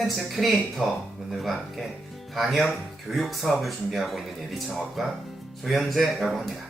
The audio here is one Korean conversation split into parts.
콘텐츠 크리에이터 분들과 함께 방영 교육 사업을 준비하고 있는 예비 창업가 조현재라고 합니다.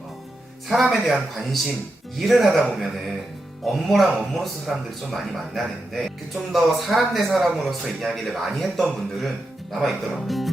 어, 사람에 대한 관심, 일을 하다 보면은 업무랑 업무로서 사람들을 좀 많이 만나는데 좀 더 사람 대 사람으로서 이야기를 많이 했던 분들은 남아있더라고요.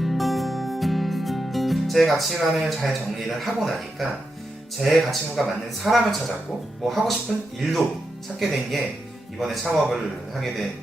제 가치관을 잘 정리를 하고 나니까 제 가치관과 맞는 사람을 찾았고 뭐 하고 싶은 일도 찾게 된 게 이번에 창업을 하게 된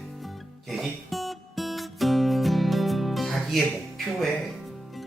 계기? 자기의 목표에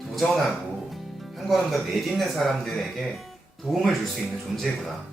도전하고 한 걸음 더 내딛는 사람들에게 도움을 줄 수 있는 존재구나.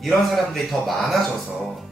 이런 사람들이 더 많아져서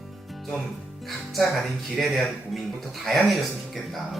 좀 각자 가는 길에 대한 고민도 더 다양해졌으면 좋겠다.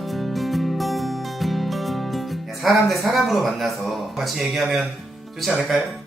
사람 대 사람으로 만나서 같이 얘기하면 좋지 않을까요?